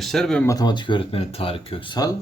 arkadaşlar. Ben matematik öğretmeni Tarık Köksal.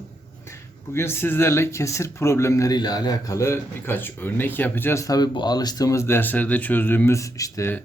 Bugün sizlerle kesir problemleriyle alakalı birkaç örnek yapacağız. Tabi bu alıştığımız derslerde çözdüğümüz işte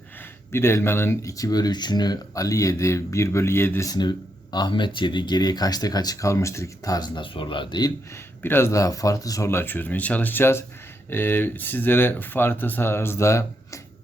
bir elmanın 2 bölü 3'ünü Ali yedi, 1 bölü 7'sini Ahmet yedi, geriye kaçta kaçı kalmıştır ki tarzında sorular değil. Biraz daha farklı sorular çözmeye çalışacağız. Ee, sizlere farklı tarzda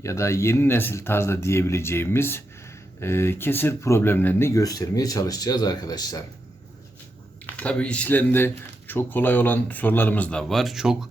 ya da yeni nesil tarzda diyebileceğimiz e, kesir problemlerini göstermeye çalışacağız arkadaşlar. Tabii içlerinde çok kolay olan sorularımız da var. Çok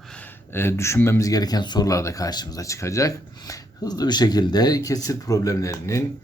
e, düşünmemiz gereken sorular da karşımıza çıkacak. Hızlı bir şekilde kesir problemlerinin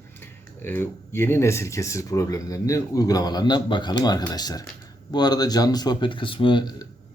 e, yeni nesil kesir problemlerinin uygulamalarına bakalım arkadaşlar. Bu arada canlı sohbet kısmı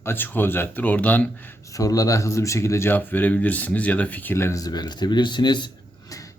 açık olacaktır. Oradan sorulara hızlı bir şekilde cevap verebilirsiniz ya da fikirlerinizi belirtebilirsiniz.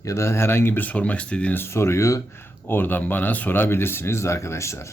Ya da herhangi bir sormak istediğiniz soruyu oradan bana sorabilirsiniz arkadaşlar.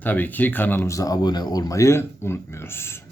Tabii ki kanalımıza abone olmayı unutmuyoruz.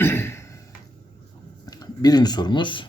Birinci sorumuz.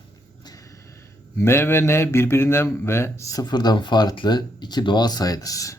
M ve N birbirinden ve sıfırdan farklı iki doğal sayıdır.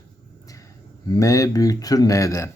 M büyüktür N'den.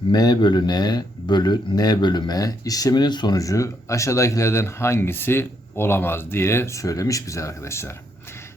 M bölü N bölü N bölü M işleminin sonucu aşağıdakilerden hangisi olamaz diye söylemiş bize arkadaşlar.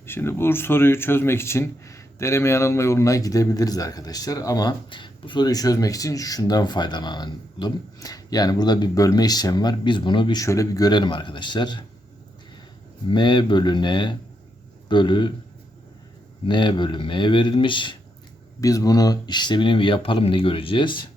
Şimdi bu soruyu çözmek için deneme yanılma yoluna gidebiliriz arkadaşlar ama bu soruyu çözmek için şundan faydalanalım. Yani burada bir bölme işlemi var. Biz bunu bir şöyle bir görelim arkadaşlar. M bölü N bölü N bölü M verilmiş. Biz bunu işlemini bir yapalım ne göreceğiz?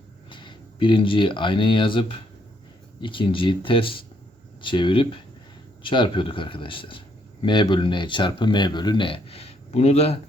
Birinciyi aynen yazıp ikinciyi ters çevirip çarpıyorduk arkadaşlar. M bölü N çarpı M bölü N. Bunu da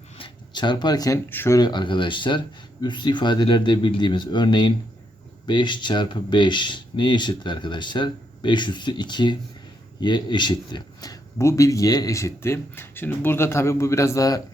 çarparken şöyle arkadaşlar üstü ifadelerde bildiğimiz örneğin 5 çarpı 5 neye eşitti arkadaşlar? 5 üstü 2 y eşitti. Bu bilgiye eşitti. Şimdi burada tabii bu biraz daha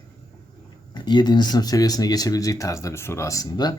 7. sınıf seviyesine geçebilecek tarzda bir soru aslında.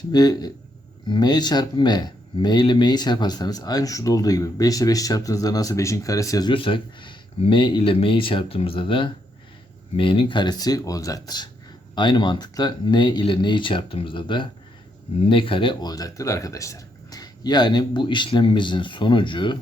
Şimdi m çarpı m m ile m'yi çarparsanız aynı şurada olduğu gibi 5 ile 5 çarptığınızda nasıl 5'in karesi yazıyorsak m ile m'yi çarptığımızda da m'nin karesi olacaktır. Aynı mantıkla n ile n'yi çarptığımızda da n kare olacaktır arkadaşlar. Yani bu işlemimizin sonucu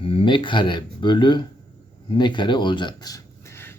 m kare bölü n kare olacaktır.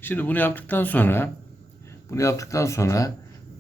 Şimdi bunu yaptıktan sonra bunu yaptıktan sonra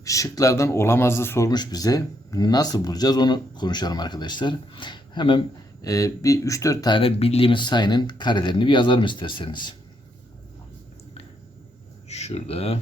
şıklardan olamazdı sormuş bize. Nasıl bulacağız onu konuşalım arkadaşlar. Hemen e, bir 3-4 tane bildiğimiz sayının karelerini bir yazalım isterseniz. Şurada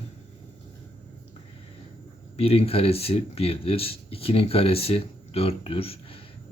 1'in karesi 1'dir. 2'nin karesi 4'tür.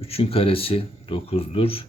3'ün karesi 9'dur.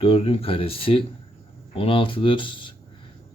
4'ün karesi 16'dır.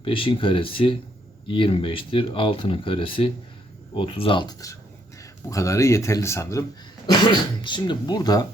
5'in karesi 25'tir. 6'nın karesi 36'dır. Bu kadarı yeterli sanırım. Şimdi burada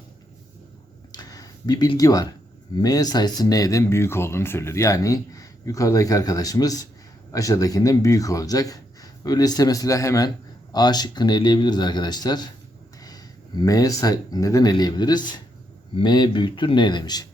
bir bilgi var. M sayısı N'den büyük olduğunu söylüyor. Yani yukarıdaki arkadaşımız aşağıdakinden büyük olacak. Öyleyse mesela hemen A şıkkını eleyebiliriz arkadaşlar. M say neden eleyebiliriz? M büyüktür N demiş.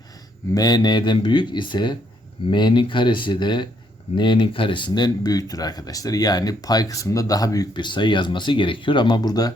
M N'den büyük ise M'nin karesi de N'nin karesinden büyüktür arkadaşlar. Yani pay kısmında daha büyük bir sayı yazması gerekiyor ama burada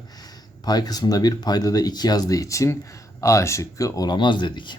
pay kısmında bir payda da 2 yazdığı için A şıkkı olamaz dedik.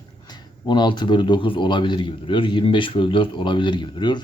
16 bölü 9 olabilir gibi duruyor. 25 bölü 4 olabilir gibi duruyor.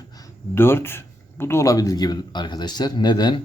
4 bu da olabilir gibi arkadaşlar. Neden?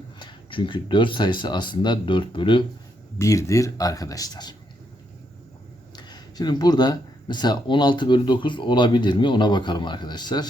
Çünkü 4 sayısı aslında 4 bölü 1'dir arkadaşlar. Şimdi burada mesela 16 bölü 9 olabilir mi? Ona bakalım arkadaşlar.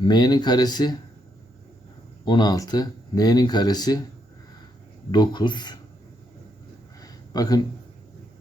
M'nin karesi 16. N'nin karesi 9. Bakın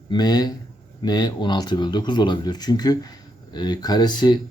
M, N 16 bölü 9 olabilir. Çünkü e, karesi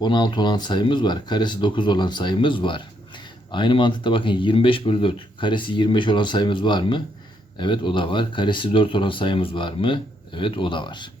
16 olan sayımız var. Karesi 9 olan sayımız var. Aynı mantıkta bakın 25 bölü 4. Karesi 25 olan sayımız var mı? Evet o da var. Karesi 4 olan sayımız var mı? Evet o da var.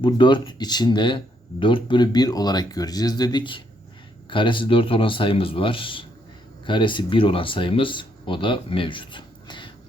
Bu 4 içinde 4 bölü 1 olarak göreceğiz dedik. Karesi 4 olan sayımız var. Karesi 1 olan sayımız o da mevcut.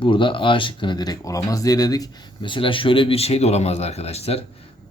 Burada A şıkkını direkt olamaz diye dedik. Mesela şöyle bir şey de olamaz arkadaşlar.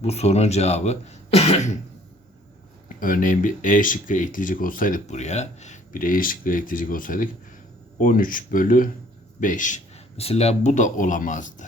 Bu sorunun cevabı Örneğin bir E şıkkı ekleyecek olsaydık buraya. Bir E şıkkı ekleyecek olsaydık. 13 bölü 5. Mesela bu da olamazdı.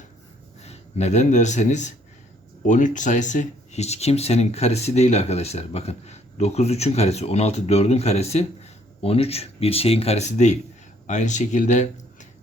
Neden derseniz 13 sayısı hiç kimsenin karesi değil arkadaşlar. Bakın 9 3'ün karesi, 16 4'ün karesi, 13 bir şeyin karesi değil. Aynı şekilde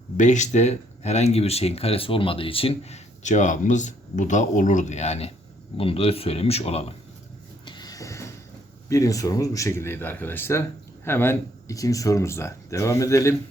5 de herhangi bir şeyin karesi olmadığı için cevabımız bu da olurdu yani. Bunu da söylemiş olalım. Birinci sorumuz bu şekildeydi arkadaşlar. Hemen ikinci sorumuzla devam edelim.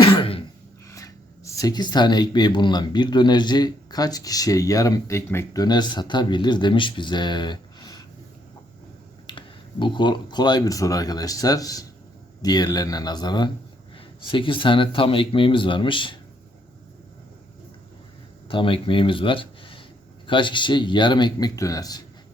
Sekiz tane ekmeği bulunan bir dönerci kaç kişiye yarım ekmek döner satabilir demiş bize. Bu kol- kolay bir soru arkadaşlar. Diğerlerine nazaran. 8 tane tam ekmeğimiz varmış. Tam ekmeğimiz var. Kaç kişi yarım ekmek döner?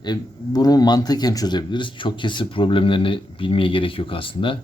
E, bunu mantıken çözebiliriz. Çok kesir problemlerini bilmeye gerek yok aslında.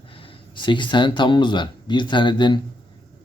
8 tane tamımız var. Bir taneden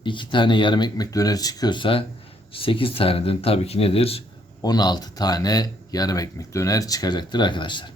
2 tane yarım ekmek döner çıkıyorsa 8 taneden tabii ki nedir? 16 tane yarım ekmek döner çıkacaktır arkadaşlar.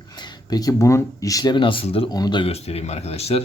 Peki bunun işlemi nasıldır? Onu da göstereyim arkadaşlar.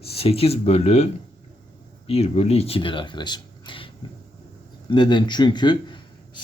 8 bölü 1 bölü 2'dir arkadaşım. Neden? Çünkü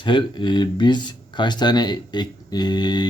her, e, biz kaç tane ek, e,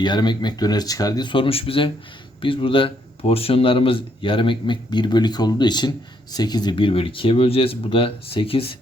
yarım ekmek döner çıkar diye sormuş bize. Biz burada porsiyonlarımız yarım ekmek 1 bölü 2 olduğu için 8'i 1 bölü 2'ye böleceğiz. Bu da 8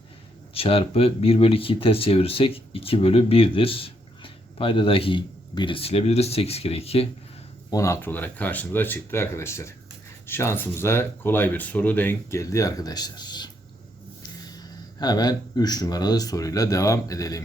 çarpı 1 bölü 2'yi ters çevirirsek 2 bölü 1'dir. Paydadaki 1'i silebiliriz. 8 kere 2 16 olarak karşımıza çıktı arkadaşlar. Şansımıza kolay bir soru denk geldi arkadaşlar. Hemen 3 numaralı soruyla devam edelim.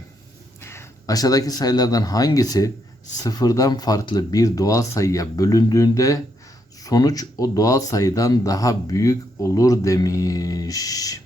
Aşağıdaki sayılardan hangisi sıfırdan farklı bir doğal sayıya bölündüğünde sonuç o doğal sayıdan daha büyük olur demiş.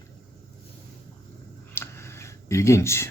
İlginç.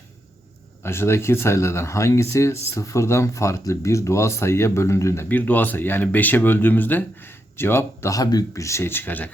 Aşağıdaki sayılardan hangisi sıfırdan farklı bir doğal sayıya bölündüğünde bir doğal sayı yani 5'e böldüğümüzde cevap daha büyük bir şey çıkacak.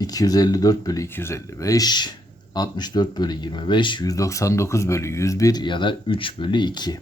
254 bölü 255, 64 bölü 25, 199 bölü 101 ya da 3 bölü 2.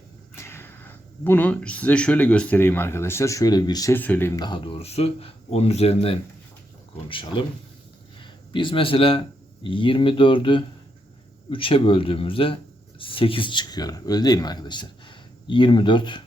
Bunu size şöyle göstereyim arkadaşlar. Şöyle bir şey söyleyeyim daha doğrusu. Onun üzerinden konuşalım. Biz mesela 24'ü 3'e böldüğümüzde 8 çıkıyor. Öyle değil mi arkadaşlar? 24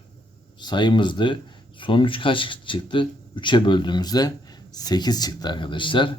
sayımızdı. Sonuç kaç çıktı? 3'e böldüğümüzde 8 çıktı arkadaşlar.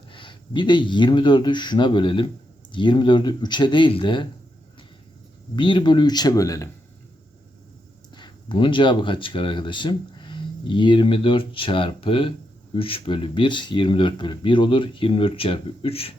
Bir de 24'ü şuna bölelim. 24'ü 3'e değil de 1 bölü 3'e bölelim. Bunun cevabı kaç çıkar arkadaşım? 24 çarpı 3 bölü 1 24 bölü 1 olur. 24 çarpı 3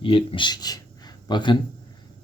72. Bakın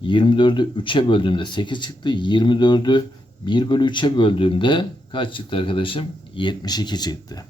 24'ü 3'e böldüğümde 8 çıktı. 24'ü 1 bölü 3'e böldüğümde kaç çıktı arkadaşım? 72 çıktı.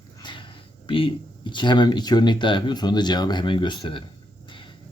Bir iki hemen iki örnek daha yapayım sonra da cevabı hemen gösterelim.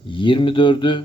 24'ü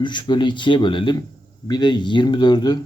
3 bölü 2'ye bölelim. Bir de 24'ü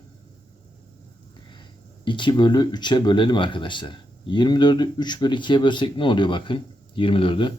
2 bölü 3'e bölelim arkadaşlar. 24'ü 3 bölü 2'ye bölsek ne oluyor bakın. 24'ü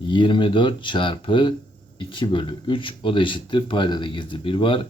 24 çarpı 2 bölü 3 o da eşittir. Payda da gizli 1 var.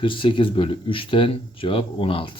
48 bölü 3'ten cevap 16.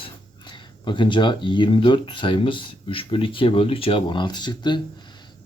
Bakın cevap 24 sayımız 3 bölü 2'ye böldük cevap 16 çıktı.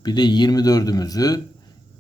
Bir de 24'ümüzü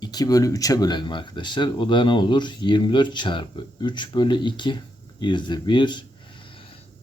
2 bölü 3'e bölelim arkadaşlar. O da ne olur? 24 çarpı 3 bölü 2 gizli 1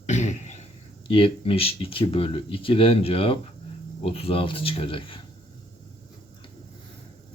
72 bölü 2'den cevap 36 çıkacak.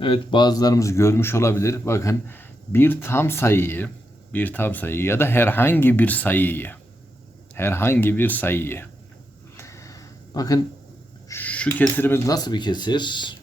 Evet bazılarımız görmüş olabilir. Bakın bir tam sayıyı bir tam sayıyı ya da herhangi bir sayıyı herhangi bir sayıyı bakın şu kesirimiz nasıl bir kesir?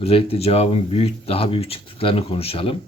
Özellikle cevabın büyük daha büyük çıktıklarını konuşalım.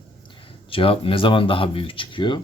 Cevap ne zaman daha büyük çıkıyor?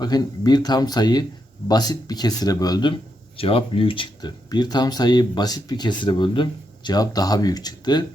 Bakın bir tam sayı basit bir kesire böldüm. Cevap büyük çıktı. Bir tam sayıyı basit bir kesire böldüm. Cevap daha büyük çıktı.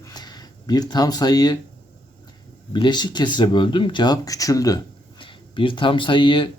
Bir tam sayıyı bileşik kesire böldüm. Cevap küçüldü. Bir tam sayıyı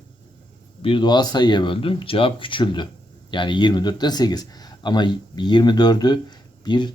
bir doğal sayıya böldüm. Cevap küçüldü. Yani 24'ten 8. Ama 24'ü bir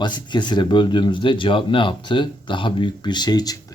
basit kesire böldüğümüzde cevap ne yaptı? Daha büyük bir şey çıktı.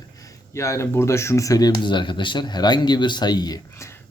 Yani burada şunu söyleyebiliriz arkadaşlar. Herhangi bir sayıyı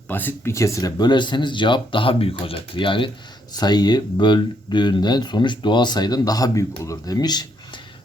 basit bir kesire bölerseniz cevap daha büyük olacaktır. Yani sayıyı böldüğünden sonuç doğal sayıdan daha büyük olur demiş.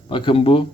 Bakın bu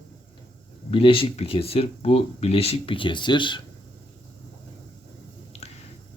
bileşik bir kesir. Bu bileşik bir kesir.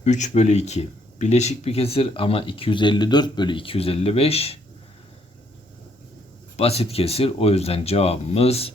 3 bölü 2 bileşik bir kesir ama 254 bölü 255 basit kesir. O yüzden cevabımız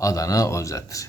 Adana olacaktır.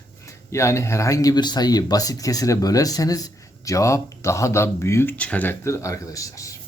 Yani herhangi bir sayıyı basit kesire bölerseniz cevap daha da büyük çıkacaktır arkadaşlar.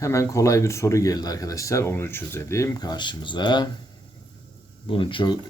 Hemen kolay bir soru geldi arkadaşlar. Onu çözelim karşımıza. Bunu çok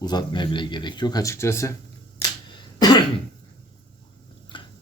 uzatmaya bile gerek yok açıkçası.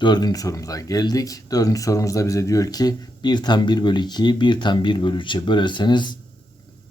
Dördüncü sorumuza geldik. Dördüncü sorumuzda bize diyor ki 1 tam 1 bölü 2'yi 1 tam 1 bölü 3'e bölerseniz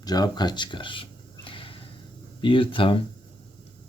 cevap kaç çıkar? 1 tam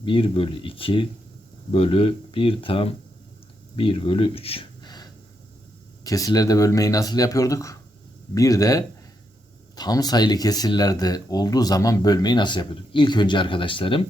1 bölü 2 bölü 1 tam 1 bölü 3. Kesirlerde bölmeyi nasıl yapıyorduk? Bir de tam sayılı kesirlerde olduğu zaman bölmeyi nasıl yapıyorduk? İlk önce arkadaşlarım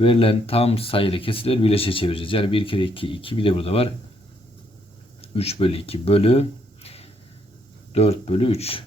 verilen tam sayılı kesirleri birleşe çevireceğiz. Yani 1 kere 2, 2 bir de burada var. 3 bölü 2 bölü 4 bölü 3.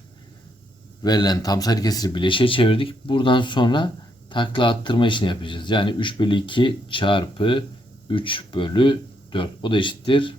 Verilen tam sayılı kesiri bileşe çevirdik. Buradan sonra takla attırma işini yapacağız. Yani 3 bölü 2 çarpı 3 bölü 4. O da eşittir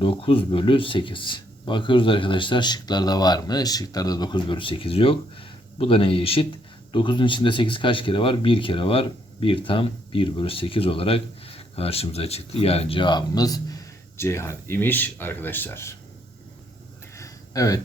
9 bölü 8. Bakıyoruz arkadaşlar şıklarda var mı? Şıklarda 9 bölü 8 yok. Bu da neye eşit? 9'un içinde 8 kaç kere var? 1 kere var. 1 tam 1 bölü 8 olarak karşımıza çıktı. Yani cevabımız Ceyhan imiş arkadaşlar. Evet.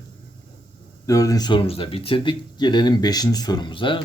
Dördüncü sorumuzu da bitirdik. Gelelim beşinci sorumuza.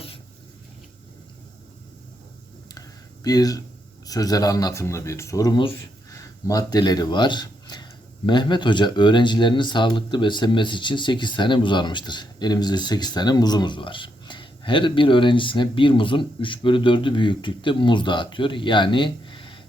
Bir sözel anlatımlı bir sorumuz. Maddeleri var. Mehmet Hoca öğrencilerinin sağlıklı beslenmesi için 8 tane muz almıştır. Elimizde 8 tane muzumuz var. Her bir öğrencisine bir muzun 3 bölü 4'ü büyüklükte muz dağıtıyor. Yani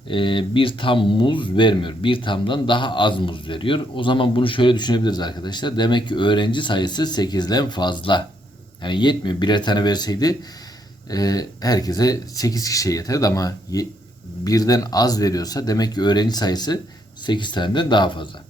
e, bir tam muz vermiyor. Bir tamdan daha az muz veriyor. O zaman bunu şöyle düşünebiliriz arkadaşlar. Demek ki öğrenci sayısı 8'den fazla. Yani yetmiyor. Birer tane verseydi e, herkese 8 kişiye yeterdi ama birden az veriyorsa demek ki öğrenci sayısı 8 taneden daha fazla.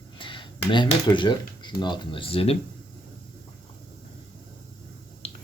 Mehmet Hoca şunun altında çizelim.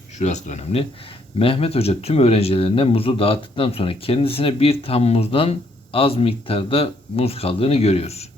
Şurası da önemli. Mehmet Hoca tüm öğrencilerine muzu dağıttıktan sonra kendisine bir tam muzdan az miktarda muz kaldığını görüyoruz.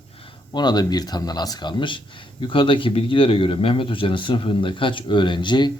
Ona da bir tamdan az kalmış. Yukarıdaki bilgilere göre Mehmet Hoca'nın sınıfında kaç öğrenci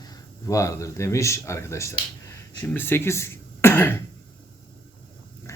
vardır demiş arkadaşlar. Şimdi 8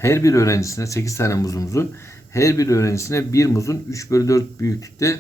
her bir öğrencisine 8 tane muzumuzu her bir öğrencisine bir muzun 3 bölü 4 büyüklükte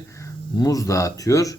muz dağıtıyor.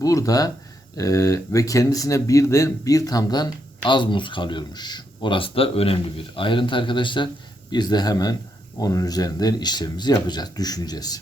Burada e, ve kendisine bir de bir tamdan az muz kalıyormuş. Orası da önemli bir ayrıntı arkadaşlar. Biz de hemen onun üzerinden işlemimizi yapacağız, düşüneceğiz.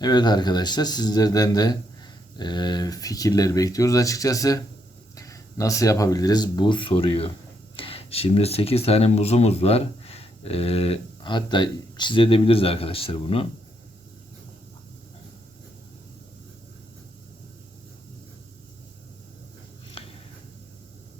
Evet arkadaşlar sizlerden de e, fikirler bekliyoruz açıkçası. Nasıl yapabiliriz bu soruyu? Şimdi 8 tane muzumuz var. E, hatta çizebiliriz arkadaşlar bunu.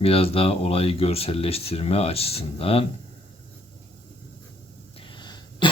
Biraz daha olayı görselleştirme açısından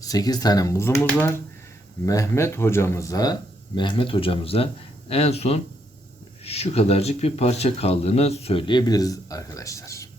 8 tane muzumuz var. Mehmet hocamıza Mehmet hocamıza en son şu kadarcık bir parça kaldığını söyleyebiliriz arkadaşlar.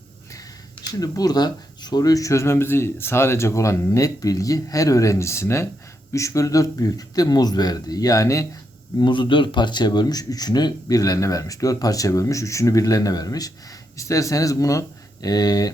Şimdi burada soruyu çözmemizi sağlayacak olan net bilgi her öğrencisine 3 bölü 4 büyüklükte muz verdi. Yani muzu 4 parçaya bölmüş, 3'ünü birilerine vermiş. 4 parçaya bölmüş, 3'ünü birilerine vermiş. İsterseniz bunu e,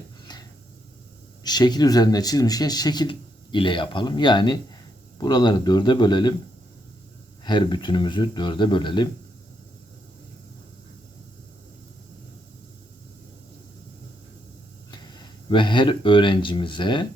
şekil üzerinde çizmişken şekil ile yapalım. Yani buraları dörde bölelim. Her bütünümüzü dörde bölelim. Ve her öğrencimize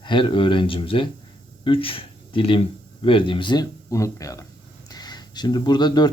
her öğrencimize 3 dilim verdiğimizi unutmayalım. Şimdi burada 4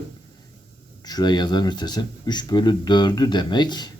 şuraya yazalım istersen 3 bölü 4'ü demek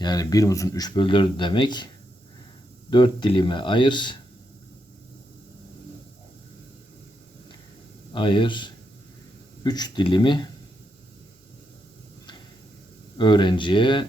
yani bir muzun 3 bölü 4 demek 4 dilime ayır ayır 3 dilimi öğrenciye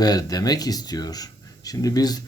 ver demek istiyor. Şimdi biz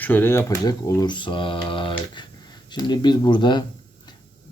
şöyle yapacak olursak. Şimdi biz burada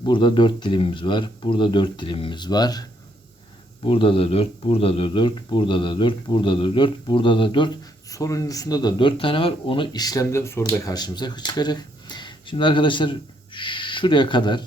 burada 4 dilimimiz var. Burada 4 dilimimiz var. Burada da 4, burada da 4, burada da 4, burada da 4, burada da 4. Sonuncusunda da 4 tane var. Onu işlemde soruda karşımıza çıkacak. Şimdi arkadaşlar şuraya kadar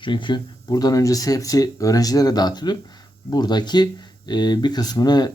çünkü buradan öncesi hepsi öğrencilere dağıtılıyor. Buradaki e, bir kısmını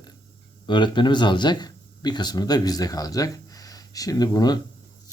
öğretmenimiz alacak. Bir kısmını da bizde kalacak. Şimdi bunu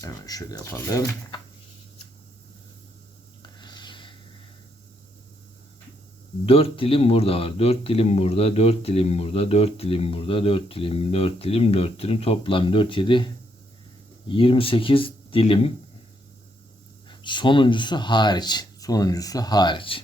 hemen şöyle yapalım. Dört dilim burada var. Dört dilim burada, dört dilim burada, dört dilim burada, dört dilim, dört dilim, dört dilim. Toplam dört yedi. 28 dilim. Sonuncusu hariç. Sonuncusu hariç.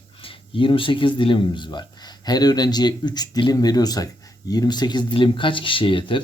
28 dilimimiz var. Her öğrenciye 3 dilim veriyorsak 28 dilim kaç kişiye yeter?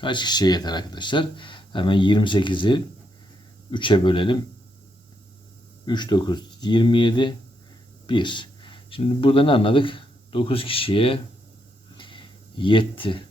Kaç kişiye yeter arkadaşlar? Hemen 28'i 3'e bölelim. 3 9 27 1. Şimdi burada ne anladık? 9 kişiye yetti.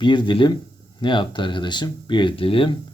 Bir dilim ne yaptı arkadaşım? Bir dilim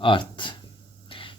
arttı.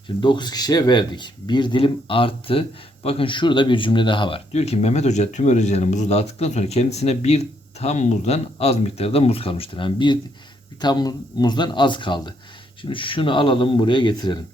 Şimdi 9 kişiye verdik. Bir dilim arttı. Bakın şurada bir cümle daha var. Diyor ki Mehmet Hoca tüm öğrencilere muzu dağıttıktan sonra kendisine bir tam muzdan az miktarda muz kalmıştır. Yani bir, bir tam muzdan az kaldı. Şimdi şunu alalım buraya getirelim.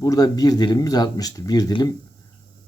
Burada bir dilimimiz artmıştı. Bir dilim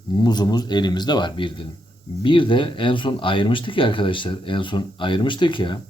muzumuz elimizde var bir dilim. Bir de en son ayırmıştık ya arkadaşlar. En son ayırmıştık ya.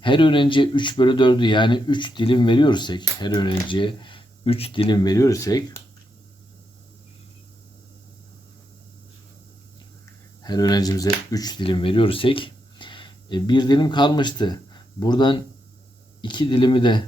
Her öğrenciye 3 bölü 4'ü yani 3 dilim veriyorsak her öğrenciye 3 dilim veriyorsak her öğrencimize 3 dilim veriyorsak e, bir dilim kalmıştı. Buradan 2 dilimi de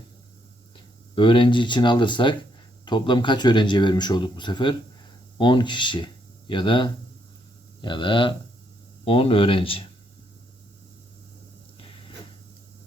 öğrenci için alırsak toplam kaç öğrenciye vermiş olduk bu sefer? 10 kişi ya da ya da 10 öğrenci.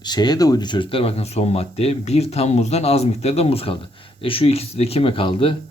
Şeye de uydu çocuklar bakın son maddeye. Bir tam muzdan az miktarda muz kaldı. E şu ikisi de kime kaldı?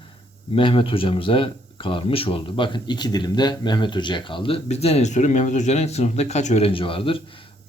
Mehmet hocamıza kalmış oldu. Bakın iki dilim de Mehmet hocaya kaldı. Bizden ne soruyor? Mehmet hocanın sınıfında kaç öğrenci vardır?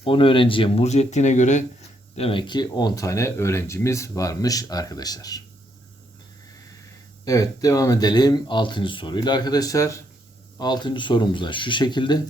10 öğrenciye muz yettiğine göre demek ki 10 tane öğrencimiz varmış arkadaşlar. Evet devam edelim 6. soruyla arkadaşlar. 6. sorumuz da şu şekilde.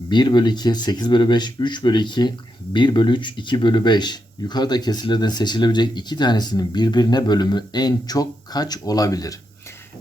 1 bölü 2, 8 bölü 5, 3 bölü 2, 1 bölü 3, 2 bölü 5. Yukarıda kesilerden seçilebilecek iki tanesinin birbirine bölümü en çok kaç olabilir?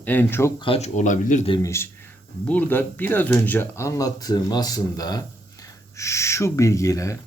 En çok kaç olabilir demiş. Burada biraz önce anlattığım aslında şu bilgiyle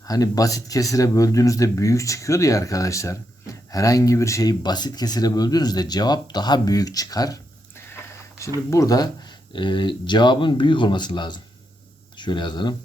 hani basit kesire böldüğünüzde büyük çıkıyordu ya arkadaşlar. Herhangi bir şeyi basit kesire böldüğünüzde cevap daha büyük çıkar. Şimdi burada e, cevabın büyük olması lazım. Şöyle yazalım.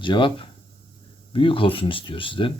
Cevap büyük olsun istiyor sizden.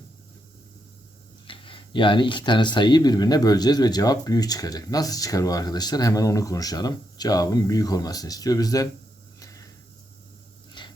Yani iki tane sayıyı birbirine böleceğiz ve cevap büyük çıkacak. Nasıl çıkar bu arkadaşlar? Hemen onu konuşalım. Cevabın büyük olmasını istiyor bizden.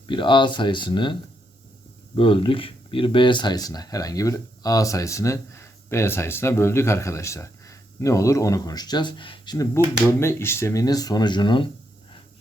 Bir A sayısını böldük. Bir B sayısına herhangi bir A sayısını B sayısına böldük arkadaşlar. Ne olur onu konuşacağız. Şimdi bu bölme işleminin sonucunun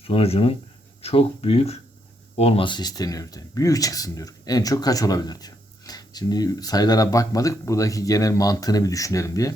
sonucunun çok büyük olması isteniyor. Büyük çıksın diyor. En çok kaç olabilir diyor. Şimdi sayılara bakmadık. Buradaki genel mantığını bir düşünelim diye.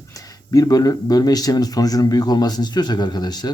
Bir bölme işleminin sonucunun büyük olmasını istiyorsak arkadaşlar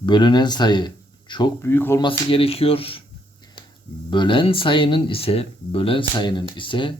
bölünen sayı çok büyük olması gerekiyor. Bölen sayının ise bölen sayının ise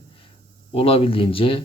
olabildiğince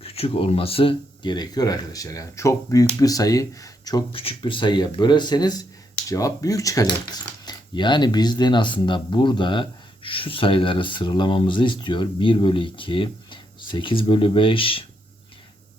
küçük olması gerekiyor arkadaşlar. Yani çok büyük bir sayı çok küçük bir sayıya bölerseniz cevap büyük çıkacaktır. Yani bizden aslında burada şu sayıları sıralamamızı istiyor. 1 bölü 2, 8 bölü 5,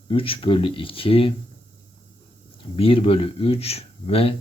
3 bölü 2, 1 bölü 3 ve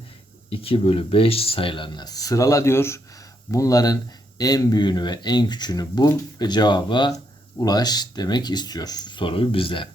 2 bölü 5 sayılarını sırala diyor. Bunların en büyüğünü ve en küçüğünü bul ve cevaba ulaş demek istiyor soruyu bize.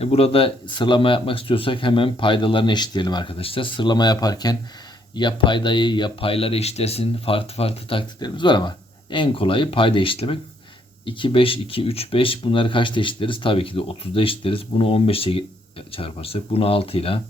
E burada sıralama yapmak istiyorsak hemen paydalarını eşitleyelim arkadaşlar. Sıralama yaparken ya paydayı ya payları eşitlesin. Farklı farklı taktiklerimiz var ama en kolayı payda eşitlemek. 2, 5, 2, 3, 5 bunları kaçta eşitleriz? Tabii ki de 30'da eşitleriz. Bunu 15 ile çarparsak bunu 6 ile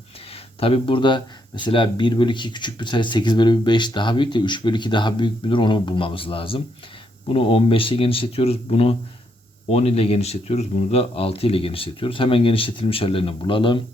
Tabi burada mesela 1 bölü 2 küçük bir sayı 8 bölü 5 daha büyük de 3 bölü 2 daha büyük müdür onu bulmamız lazım. Bunu 15 ile genişletiyoruz. Bunu 10 ile genişletiyoruz. Bunu da 6 ile genişletiyoruz. Hemen genişletilmiş hallerini bulalım.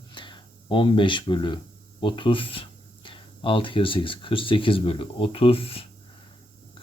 15 bölü 30 6 kere 8 48 bölü 30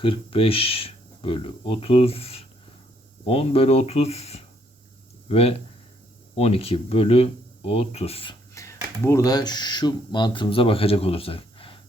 45 bölü 30 10 bölü 30 ve 12 bölü 30. Burada şu mantığımıza bakacak olursak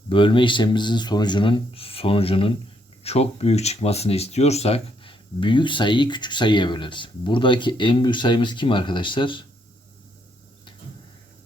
bölme işlemimizin sonucunun sonucunun çok büyük çıkmasını istiyorsak büyük sayıyı küçük sayıya böleriz. Buradaki en büyük sayımız kim arkadaşlar?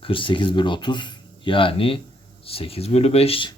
48 bölü 30 yani 8 bölü 5.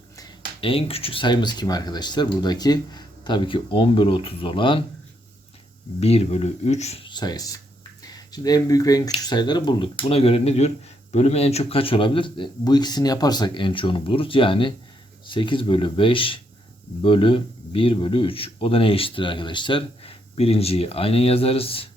En küçük sayımız kim arkadaşlar? Buradaki tabii ki 10 bölü 30 olan 1 bölü 3 sayısı. Şimdi en büyük ve en küçük sayıları bulduk. Buna göre ne diyor? Bölümü en çok kaç olabilir? E, Bu ikisini yaparsak en çoğunu buluruz. Yani 8 bölü 5 bölü 1 bölü 3. O da ne eşittir arkadaşlar? Birinciyi aynen yazarız.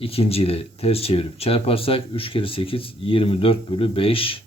İkinciyi de ters çevirip çarparsak 3 kere 8 24 bölü 5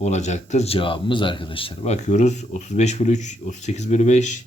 olacaktır cevabımız arkadaşlar. Bakıyoruz 35 bölü 3 38 bölü 5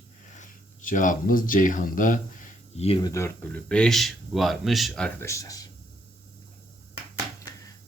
cevabımız Ceyhan'da 24 bölü 5 varmış arkadaşlar.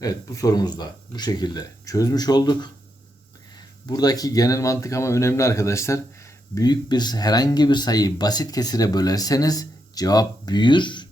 Evet bu sorumuzda bu şekilde çözmüş olduk. Buradaki genel mantık ama önemli arkadaşlar. Büyük bir herhangi bir sayıyı basit kesire bölerseniz cevap büyür.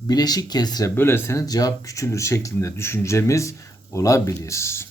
Bileşik kesire bölerseniz cevap küçülür şeklinde düşüncemiz olabilir.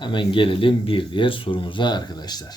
Hemen gelelim bir diğer sorumuza arkadaşlar.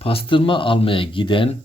Pastırma almaya giden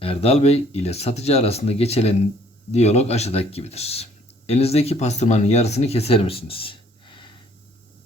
Erdal Bey ile satıcı arasında geçen diyalog aşağıdaki gibidir. Elinizdeki pastırmanın yarısını keser misiniz?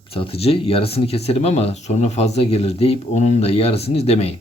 Satıcı yarısını keserim ama sonra fazla gelir deyip onun da yarısını demeyin.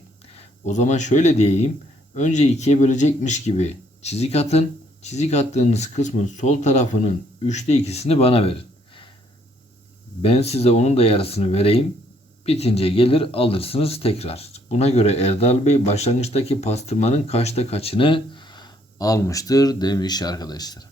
O zaman şöyle diyeyim. Önce ikiye bölecekmiş gibi çizik atın. Çizik attığınız kısmın sol tarafının üçte ikisini bana verin. Ben size onun da yarısını vereyim. Bitince gelir alırsınız tekrar. Buna göre Erdal Bey başlangıçtaki pastırmanın kaçta kaçını almıştır demiş arkadaşlar.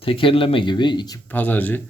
Tekerleme gibi iki pazarcı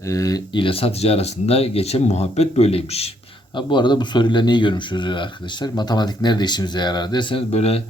e, ile satıcı arasında geçen muhabbet böyleymiş. Ha, bu arada bu soruyla neyi görmüşüz arkadaşlar? Matematik nerede işimize yarar derseniz böyle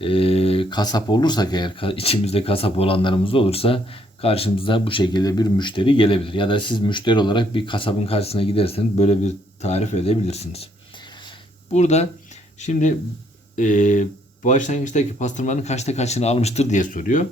e, kasap olursak eğer içimizde kasap olanlarımız olursa karşımıza bu şekilde bir müşteri gelebilir. Ya da siz müşteri olarak bir kasabın karşısına giderseniz böyle bir tarif edebilirsiniz. Burada şimdi e, başlangıçtaki pastırmanın kaçta kaçını almıştır diye soruyor.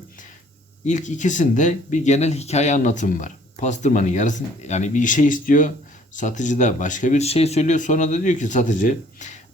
İlk ikisinde bir genel hikaye anlatımı var. Pastırmanın yarısını yani bir şey istiyor. Satıcı da başka bir şey söylüyor. Sonra da diyor ki satıcı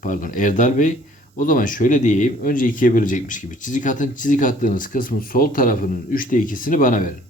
pardon Erdal Bey o zaman şöyle diyeyim. Önce ikiye bölecekmiş gibi. Çizik atın. Çizik attığınız kısmın sol tarafının üçte ikisini bana verin.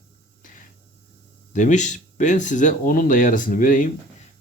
Demiş. Ben size onun da yarısını vereyim.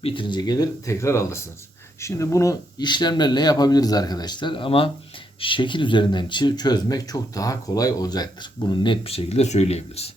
Bitirince gelir tekrar alırsınız. Şimdi bunu işlemlerle yapabiliriz arkadaşlar. Ama şekil üzerinden çözmek çok daha kolay olacaktır. Bunu net bir şekilde söyleyebiliriz.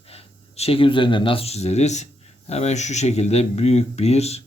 Şekil üzerinden nasıl çizeriz? Hemen şu şekilde büyük bir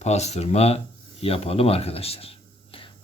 pastırma yapalım arkadaşlar.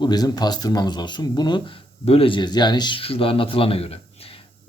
Bu bizim pastırmamız olsun. Bunu böleceğiz. Yani şurada anlatılana göre.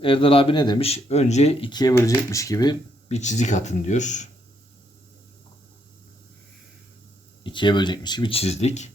Erdal abi ne demiş? Önce ikiye bölecekmiş gibi bir çizik atın diyor. İkiye bölecekmiş gibi çizdik.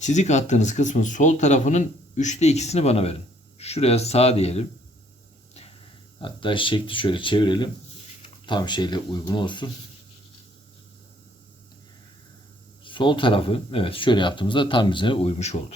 Çizik attığınız kısmın sol tarafının üçte ikisini bana verin. Şuraya sağ diyelim. Hatta şekli şöyle çevirelim. Tam şeyle uygun olsun. Sol tarafı evet şöyle yaptığımızda tam bize uymuş oldu.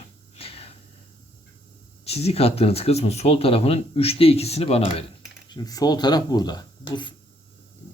Çizik attığınız kısmın sol tarafının üçte ikisini bana verin. Şimdi sol taraf burada. Bu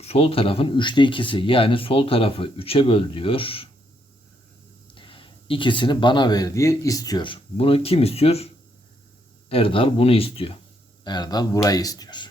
sol tarafın üçte ikisi yani sol tarafı üçe böl diyor. İkisini bana ver diye istiyor. Bunu kim istiyor? Erdal bunu istiyor. Erdal burayı istiyor.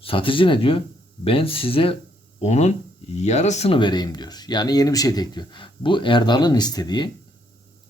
Satıcı ne diyor? Ben size onun yarısını vereyim diyor. Yani yeni bir şey tekliyor. Bu Erdal'ın istediği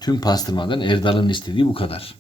tüm pastırmadan Erdal'ın istediği bu kadar.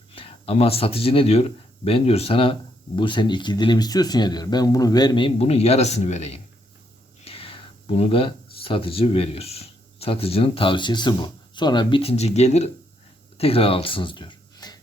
Ama satıcı ne diyor? Ben diyor sana bu senin iki dilim istiyorsun ya diyor. Ben bunu vermeyeyim, bunun yarısını vereyim. Bunu da satıcı veriyor. Satıcının tavsiyesi bu. Sonra bitince gelir tekrar alırsınız diyor.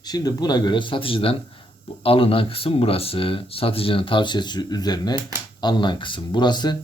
Şimdi buna göre satıcıdan bu alınan kısım burası. Satıcının tavsiyesi üzerine alınan kısım burası.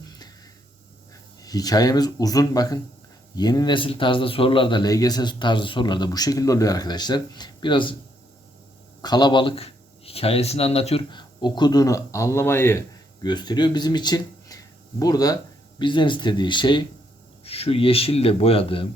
Hikayemiz uzun bakın. Yeni nesil tarzda sorularda, LGS tarzı sorularda bu şekilde oluyor arkadaşlar. Biraz kalabalık hikayesini anlatıyor. Okuduğunu anlamayı gösteriyor bizim için. Burada bizden istediği şey şu yeşille boyadığım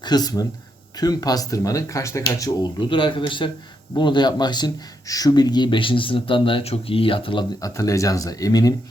kısmın tüm pastırmanın kaçta kaçı olduğudur arkadaşlar. Bunu da yapmak için şu bilgiyi 5. sınıftan da çok iyi hatırla- hatırlayacağınıza eminim.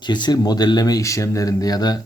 Kesir modelleme işlemlerinde ya da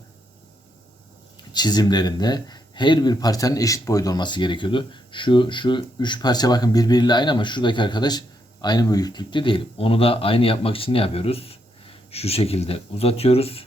çizimlerinde her bir parçanın eşit boyda olması gerekiyordu. Şu şu üç parça bakın birbiriyle aynı ama şuradaki arkadaş aynı büyüklükte değil. Onu da aynı yapmak için ne yapıyoruz? Şu şekilde uzatıyoruz.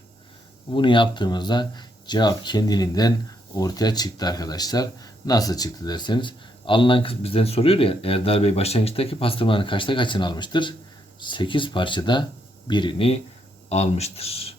Bunu yaptığımızda cevap kendiliğinden ortaya çıktı arkadaşlar. Nasıl çıktı derseniz alınan bizden soruyor ya Erdal Bey başlangıçtaki pastırmanın kaçta kaçını almıştır? 8 parçada birini almıştır.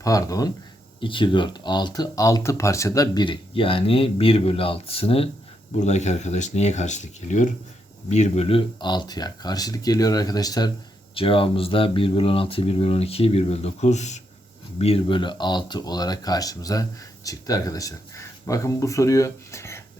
Pardon 2, 4, 6, 6 parçada biri. Yani 1 bölü 6'sını buradaki arkadaş neye karşılık geliyor? 1 bölü 6'ya karşılık geliyor arkadaşlar. Cevabımız da 1 bölü 16, 1 bölü 12, 1 bölü 9, 1 bölü 6 olarak karşımıza çıktı arkadaşlar. Bakın bu soruyu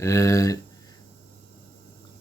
eee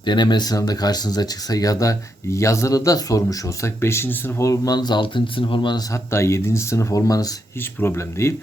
deneme sınavında karşınıza çıksa ya da yazılıda sormuş olsak 5. sınıf olmanız, 6. sınıf olmanız hatta 7. sınıf olmanız hiç problem değil.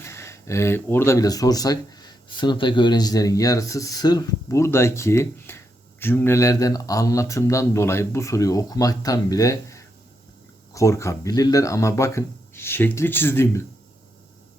Ee, orada bile sorsak sınıftaki öğrencilerin yarısı sırf buradaki cümlelerden anlatımdan dolayı bu soruyu okumaktan bile korkabilirler ama bakın şekli çizdiğimiz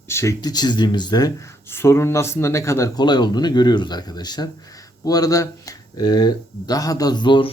şekli çizdiğimizde sorunun aslında ne kadar kolay olduğunu görüyoruz arkadaşlar. Bu arada daha da zor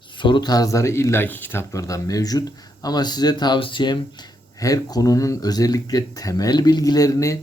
soru tarzları illaki kitaplardan mevcut. Ama size tavsiyem her konunun özellikle temel bilgilerini,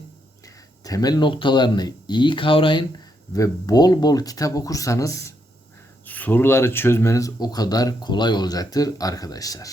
temel noktalarını iyi kavrayın ve bol bol kitap okursanız soruları çözmeniz o kadar kolay olacaktır arkadaşlar.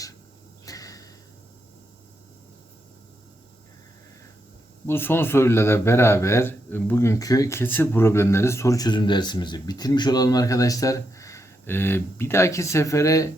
Bu son soruyla da beraber e, bugünkü kesir problemleri soru çözüm dersimizi bitirmiş olalım arkadaşlar. Ee, bir dahaki sefere e,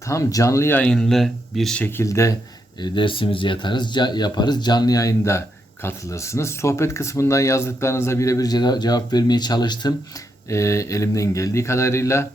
tam canlı yayınlı bir şekilde e, dersimizi yaparız, ca- yaparız. Canlı yayında katılırsınız. Sohbet kısmından yazdıklarınıza birebir ceva- cevap vermeye çalıştım. Elimden geldiği kadarıyla.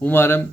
Umarım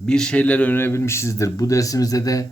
bir şeyler öğrenebilmişizdir. Bu dersimizde de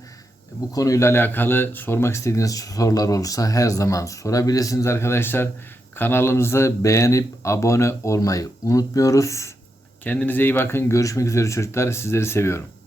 bu konuyla alakalı sormak istediğiniz sorular olursa her zaman sorabilirsiniz arkadaşlar. Kanalımızı beğenip abone olmayı unutmuyoruz. Kendinize iyi bakın. Görüşmek üzere çocuklar. Sizleri seviyorum.